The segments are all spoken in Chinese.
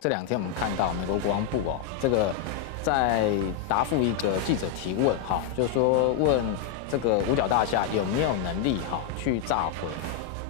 这两天我们看到美国国防部哦，这个在答复一个记者提问哈，就是说问这个五角大厦有没有能力哈去炸毁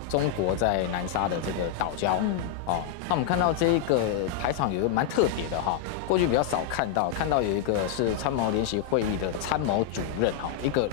中国在南沙的这个岛礁。嗯。哦，那我们看到这一个排场有一个蛮特别的哈，过去比较少看到，看到有一个是参谋联席会议的参谋主任哈，一个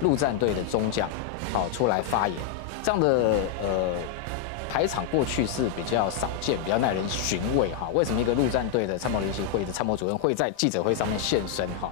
陆战队的中将，好出来发言，这样的呃。排场过去是比较少见，比较耐人寻味哈。为什么一个陆战队的参谋联席会的参谋主任会在记者会上面现身哈？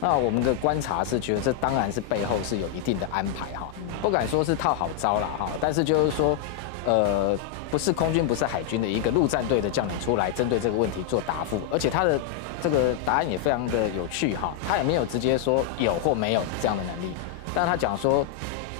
那我们的观察是觉得这当然是背后是有一定的安排哈，不敢说是套好招了哈，但是就是说，呃，不是空军不是海军的一个陆战队的将领出来针对这个问题做答复，而且他的这个答案也非常的有趣哈，他也没有直接说有或没有这样的能力，但他讲说。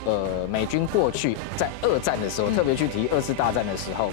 呃，美军过去在二战的时候，特别去提二次大战的时候，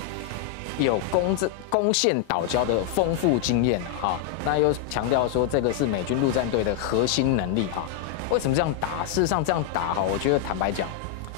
有攻这攻陷岛礁的丰富经验哈。那又强调说，这个是美军陆战队的核心能力哈。为什么这样打？事实上这样打哈，我觉得坦白讲，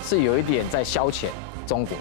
是有一点在消遣中国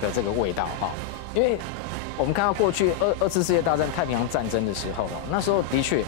的这个味道哈。因为我们看到过去二二次世界大战太平洋战争的时候，那时候的确。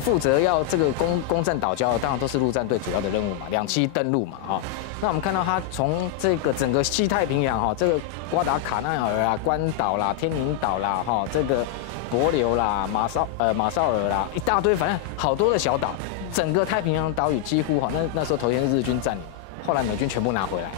负责要这个攻攻占岛礁，当然都是陆战队主要的任务嘛，两栖登陆嘛，哈。那我们看到它从这个整个西太平洋哈，这个瓜达卡纳尔啊、关岛啦、天宁岛啦，哈，这个帛琉啦、马绍呃马绍尔啦，一大堆，反正好多的小岛，整个太平洋岛屿几乎哈，那那时候头先是日军占领，后来美军全部拿回来，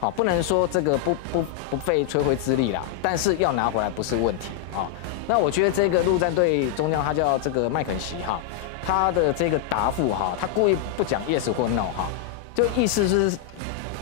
好，不能说这个不不不费吹灰之力啦，但是要拿回来不是问题啊。那我觉得这个陆战队中将他叫这个麦肯锡哈，他的这个答复哈，他故意不讲 yes 或 no 哈，就意思是，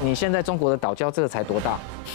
你现在中国的岛礁这个才多大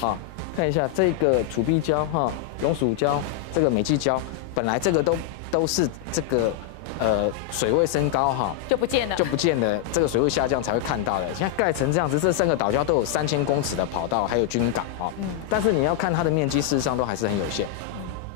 啊？看一下这个楚碧礁哈，龙鼠礁，这个美济礁，本来这个都都是这个呃水位升高哈，就不见了，就不见了，这个水位下降才会看到的。现在盖成这样子，这三个岛礁都有三千公尺的跑道，还有军港啊，嗯，但是你要看它的面积，事实上都还是很有限。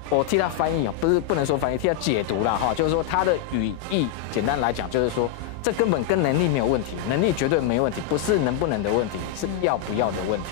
我替他翻译啊，不是不能说翻译，替他解读了哈，就是说他的语义，简单来讲就是说，这根本跟能力没有问题，能力绝对没问题，不是能不能的问题，是要不要的问题，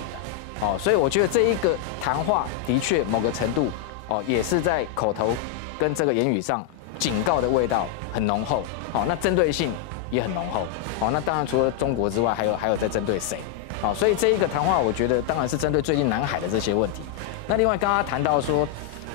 哦，所以我觉得这一个谈话的确某个程度，哦，也是在口头跟这个言语上警告的味道很浓厚，好，那针对性也很浓厚，好，那当然除了中国之外，还有还有在针对谁，好，所以这一个谈话，我觉得当然是针对最近南海的这些问题，那另外刚刚谈到说。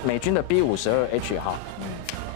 美军的 B 五十二 H 哈，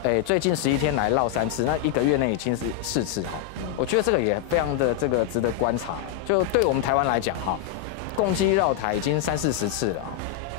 哎，最近十一天来绕三次，那一个月内已经是四次哈。我觉得这个也非常的这个值得观察。就对我们台湾来讲哈，攻击绕台已经三四十次了。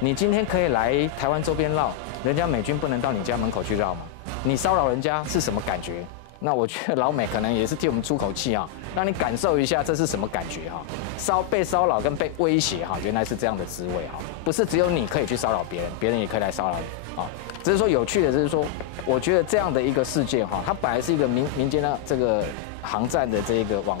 你今天可以来台湾周边绕，人家美军不能到你家门口去绕吗？你骚扰人家是什么感觉？那我觉得老美可能也是替我们出口气啊，让你感受一下这是什么感觉哈，骚被骚扰跟被威胁哈，原来是这样的滋味哈，不是只有你可以去骚扰别人，别人也可以来骚扰你啊。只是说有趣的，就是说，我觉得这样的一个事件哈，它本来是一个民民间的这个航站的这个网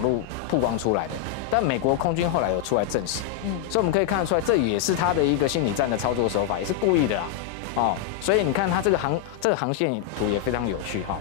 络曝光出来的，但美国空军后来有出来证实，嗯，所以我们可以看得出来，这也是他的一个心理战的操作手法，也是故意的啊，哦，所以你看他这个航这个航线图也非常有趣哈。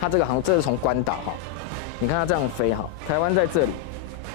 它这个航，这是从关岛哈，你看它这样飞哈，台湾在这里，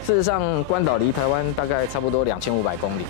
事实上关岛离台湾大概差不多两千五百公里，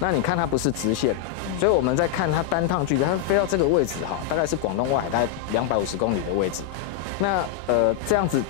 那你看它不是直线，所以我们在看它单趟距离，它飞到这个位置哈，大概是广东外海大概两百五十公里的位置，那呃这样子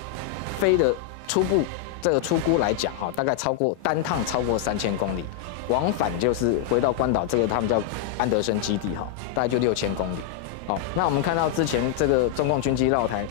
飞的初步这个初估来讲哈，大概超过单趟超过三千公里，往返就是回到关岛这个他们叫安德森基地哈，大概就六千公里。好，那我们看到之前这个中共军机绕台。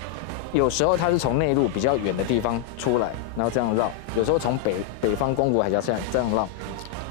有时候它是从内陆比较远的地方出来，然后这样绕；有时候从北北方公国海峡这样这样绕。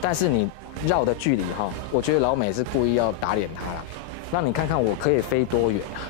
但是你绕的距离哈，我觉得老美是故意要打脸他了，让你看看我可以飞多远啊？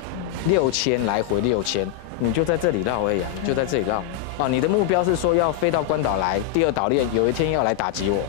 六千来回六千，你就在这里绕而已，就在这里绕。哦，你的目标是说要飞到关岛来，第二岛链有一天要来打击我，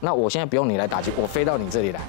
那我现在不用你来打击，我飞到你这里来，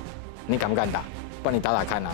你敢不敢打？帮你打打看啊！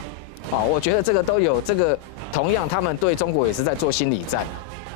好，我觉得这个都有这个。同样，他们对中国也是在做心理战，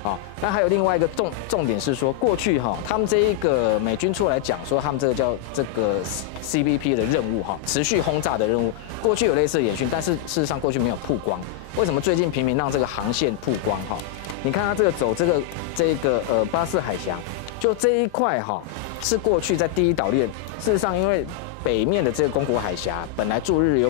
啊，那还有另外一个重重点是说，过去哈，他们这一个美军出来讲说，他们这个叫这个 CBP 的任务哈，持续轰炸的任务，过去有类似的演训，但是事实上过去没有曝光，为什么最近频频让这个航线曝光哈？你看它这个走这个这个呃巴士海峡，就这一块哈，是过去在第一岛链，事实上因为。北面的这个宫古海峡本来驻日有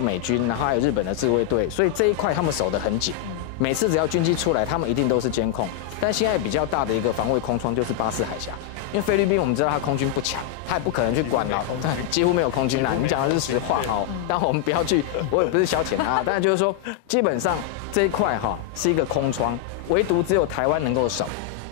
美军，然后还有日本的自卫队，所以这一块他们守得很紧。每次只要军机出来，他们一定都是监控。但现在比较大的一个防卫空窗就是巴士海峡，因为菲律宾我们知道它空军不强，它也不可能去管了，几乎没有空军啦。你讲的是实话哈，但我们不要去，我也不是消遣啊。但是就是说，基本上这一块哈是一个空窗，唯独只有台湾能够守。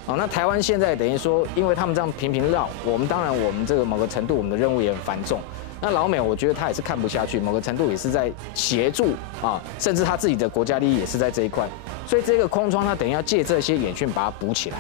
哦，那台湾现在等于说，因为他们这样频频绕，我们当然我们这个某个程度，我们的任务也很繁重。那老美，我觉得他也是看不下去，某个程度也是在协助啊，甚至他自己的国家利益也是在这一块，所以这个空窗他等于要借这些演训把它补起来。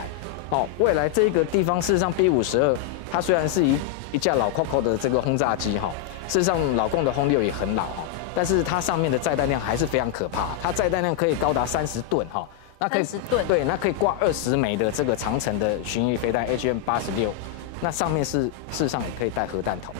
哦，未来这个地方事实上 B 五十二，它虽然是一一架老 COCO 的这个轰炸机哈，事实上老共的轰六也很老哈，但是它上面的载弹量还是非常可怕，它载弹量可以高达三十吨哈，那可以对，那可以挂二十枚的这个长城的巡弋飞弹 HM 八十六，那上面是事实上也可以带核弹头。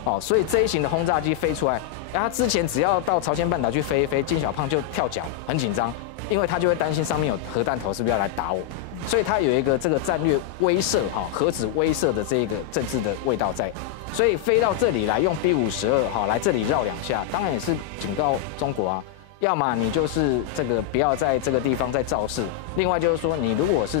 哦，所以这一型的轰炸机飞出来，他之前只要到朝鲜半岛去飞一飞，金小胖就跳脚，很紧张，因为他就会担心上面有核弹头是不是要来打我，所以他有一个这个战略威慑哈，核子威慑的这一个政治的味道在，所以飞到这里来用 B 五十二哈来这里绕两下，当然也是警告中国啊，要么你就是这个不要在这个地方再造势，另外就是说你如果是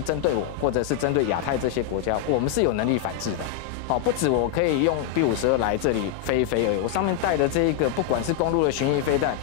针对我或者是针对亚太这些国家，我们是有能力反制的。哦，不止我可以用 B 五十二来这里飞一飞而已，我上面带的这一个，不管是公路的巡弋飞弹，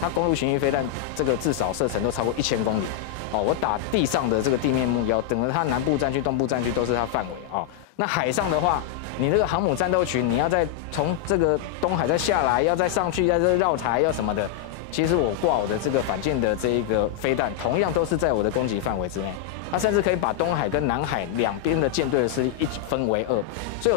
它公路巡弋飞弹这个至少射程都超过一千公里。哦，我打地上的这个地面目标，等着它南部战区、东部战区都是它范围啊。那海上的话，你这个航母战斗群，你要再从这个东海再下来，要再上去，要再绕台，要什么的，其实我挂我的这个反舰的这一个飞弹，同样都是在我的攻击范围之内。他甚至可以把东海跟南海两边的舰队的势力一分为二，所以有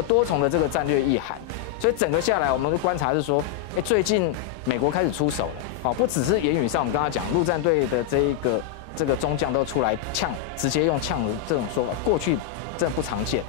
多重的这个战略意涵。所以整个下来，我们的观察是说，哎，最近美国开始出手了，哦，不只是言语上，我们刚刚讲陆战队的这一个这个中将都出来呛，直接用呛的这种说法，过去这不常见。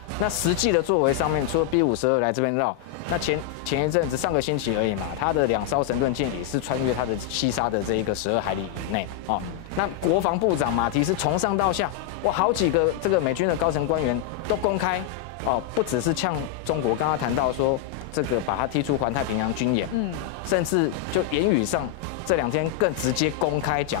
那实际的作为上面，除了 B 五十二来这边绕，那前前一阵子上个星期而已嘛，他的两艘神盾舰也是穿越他的西沙的这一个十二海里以内哦。那国防部长马提是从上到下，哇，好几个这个美军的高层官员都公开哦，不只是呛中国，刚刚谈到说这个把他踢出环太平洋军演，嗯，甚至就言语上这两天更直接公开讲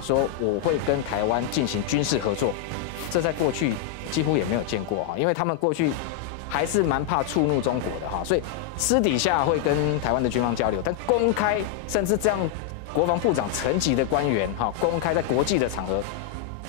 说我会跟台湾进行军事合作，这在过去。几乎也没有见过哈，因为他们过去还是蛮怕触怒中国的哈，所以私底下会跟台湾的军方交流，但公开甚至这样国防部长层级的官员哈，公开在国际的场合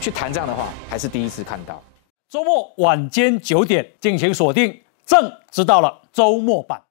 去谈这样的话，还是第一次看到。周末晚间九点，敬请锁定，正知道了周末版。